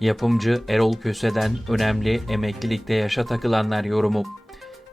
Yapımcı Erol Köse'den önemli emeklilikte yaşa takılanlar yorumu.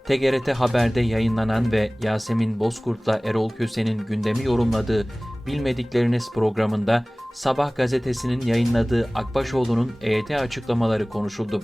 TGRT Haber'de yayınlanan ve Yasemin Bozkurt'la Erol Köse'nin gündemi yorumladığı Bilmedikleriniz programında Sabah gazetesinin yayınladığı Akbaşoğlu'nun EYT açıklamaları konuşuldu.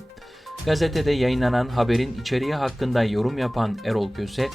Gazetede yayınlanan haberin içeriği hakkında yorum yapan Erol Köse,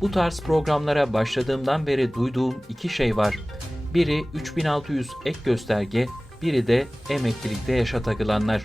bu tarz programlara başladığımdan beri duyduğum iki şey var. Biri 3600 ek gösterge, biri de emeklilikte yaşa takılanlar.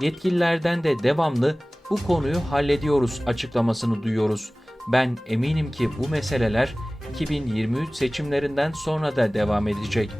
Yetkililerden de devamlı bu konuyu hallediyoruz açıklamasını duyuyoruz. Ben eminim ki bu meseleler 2023 seçimlerinden sonra da devam edecek.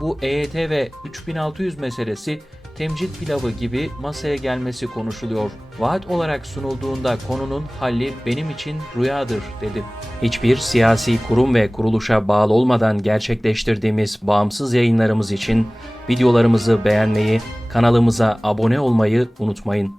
Bu EYT ve 3600 meselesi temcit pilavı gibi masaya gelmesi konuşuluyor. Vaat olarak sunulduğunda konunun halli benim için rüyadır dedi. Hiçbir siyasi kurum ve kuruluşa bağlı olmadan gerçekleştirdiğimiz bağımsız yayınlarımız için videolarımızı beğenmeyi, kanalımıza abone olmayı unutmayın.